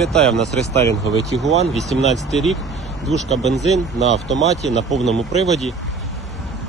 Вітаю, в нас рестайлінговий Tiguan, 18 рік, двушка бензин на автоматі, на повному приводі.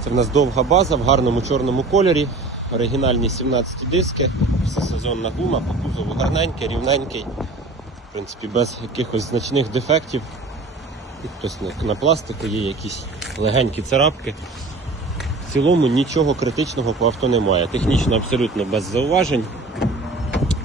Це в нас довга база в гарному чорному кольорі, оригінальні 17 диски, всесезонна гума, по кузову гарненький, рівненький, в принципі, без якихось значних дефектів. Тут хтось на пластику є якісь легенькі царапки. В цілому нічого критичного по авто немає. Технічно абсолютно без зауважень.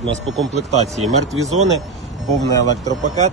У нас по комплектації мертві зони, повний електропакет,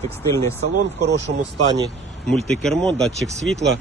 текстильний салон в хорошому стані, мультикермо, датчик світла,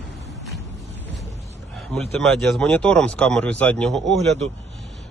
мультимедіа з монітором, з камерою заднього огляду,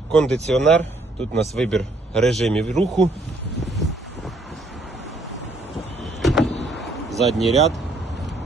кондиціонер. Тут у нас вибір режимів руху. Задній ряд.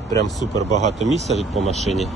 Прям супер багато місця по машині.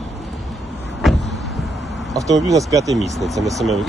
Автомобіль у нас п'ятимісний, це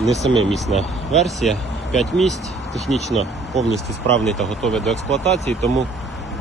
не семимісна версія. 5 місць, технічно повністю справний та готовий до експлуатації, тому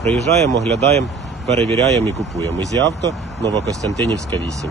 приїжджаємо, глядаємо, перевіряємо і купуємо. Зі авто Новокостянтинівська 8.